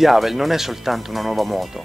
Diavel non è soltanto una nuova moto,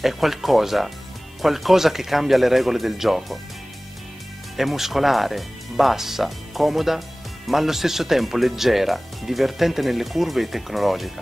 è qualcosa, qualcosa che cambia le regole del gioco. È muscolare, bassa, comoda, ma allo stesso tempo leggera, divertente nelle curve e tecnologica.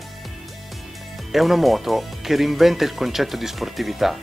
È una moto che reinventa il concetto di sportività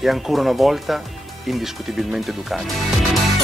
e ancora una volta indiscutibilmente Ducati.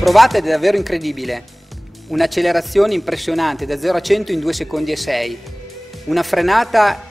L'ho provata ed è davvero incredibile. Un'accelerazione impressionante da 0 a 100 in 2 secondi e 6. Una frenata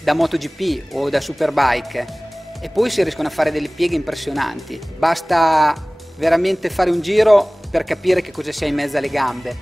da MotoGP o da Superbike e poi si riescono a fare delle pieghe impressionanti. Basta veramente fare un giro per capire che cosa sia in mezzo alle gambe.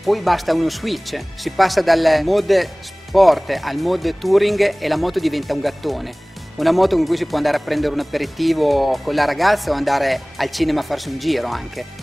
Poi basta uno switch, si passa dal mode sport al mode touring e la moto diventa un gattone. Una moto con cui si può andare a prendere un aperitivo con la ragazza o andare al cinema a farsi un giro anche.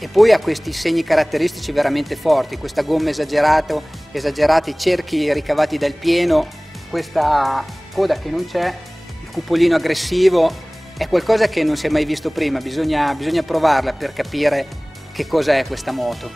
E poi ha questi segni caratteristici veramente forti, questa gomma esagerata, esagerata, i cerchi ricavati dal pieno, questa coda che non c'è il cupolino aggressivo, è qualcosa che non si è mai visto prima, bisogna, bisogna provarla per capire che cosa è questa moto.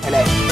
È lei.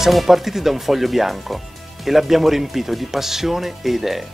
Siamo partiti da un foglio bianco e l'abbiamo riempito di passione e idee.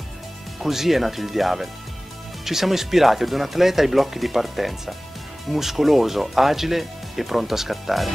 Così è nato il Diavel. Ci siamo ispirati ad un atleta ai blocchi di partenza, muscoloso, agile e pronto a scattare.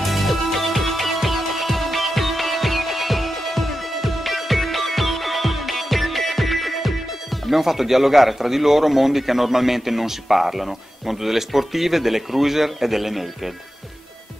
Abbiamo fatto dialogare tra di loro mondi che normalmente non si parlano, il mondo delle sportive, delle cruiser e delle naked.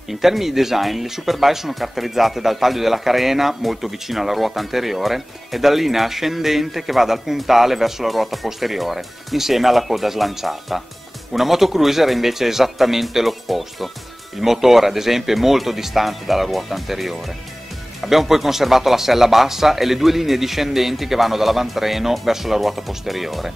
In termini di design, le Superbike sono caratterizzate dal taglio della carena, molto vicino alla ruota anteriore, e dalla linea ascendente che va dal puntale verso la ruota posteriore, insieme alla coda slanciata. Una motocruiser è invece esattamente l'opposto. Il motore, ad esempio, è molto distante dalla ruota anteriore. Abbiamo poi conservato la sella bassa e le due linee discendenti che vanno dall'avantreno verso la ruota posteriore.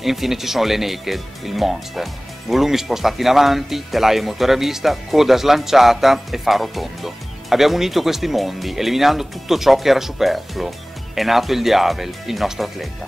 E infine ci sono le naked, il monster, volumi spostati in avanti, telaio e motore a vista, coda slanciata e faro tondo. Abbiamo unito questi mondi, eliminando tutto ciò che era superfluo. È nato il Diavel, il nostro atleta.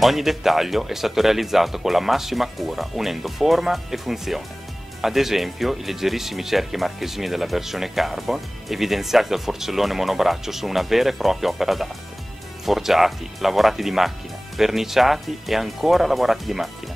Ogni dettaglio è stato realizzato con la massima cura, unendo forma e funzione. Ad esempio, i leggerissimi cerchi marchesini della versione Carbon, evidenziati dal forcellone monobraccio su una vera e propria opera d'arte. Forgiati, lavorati di macchina, verniciati e ancora lavorati di macchina.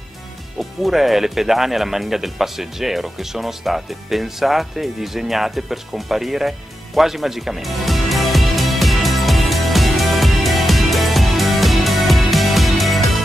Oppure le pedane alla maniglia del passeggero che sono state pensate e disegnate per scomparire quasi magicamente.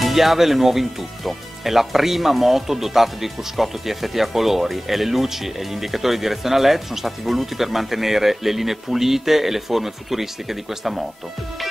Il Yavel è nuovo in tutto, è la prima moto dotata di cruscotto TFT a colori e le luci e gli indicatori di direzione a LED sono stati voluti per mantenere le linee pulite e le forme futuristiche di questa moto.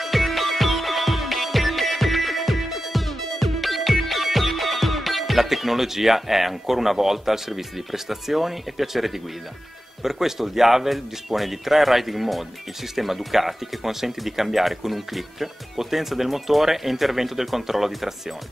La tecnologia è ancora una volta al servizio di prestazioni e piacere di guida. Per questo il Diavel dispone di tre Riding Mode, il sistema Ducati che consente di cambiare con un clic potenza del motore e intervento del controllo di trazione.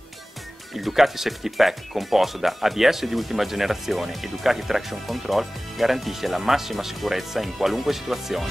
Il Ducati Safety Pack, composto da ABS di ultima generazione e Ducati Traction Control, garantisce la massima sicurezza in qualunque situazione.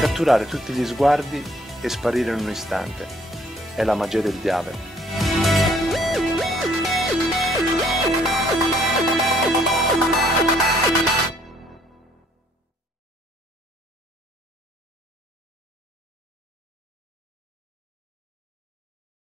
Catturare tutti gli sguardi e sparire in un istante. È la magia del Diavel.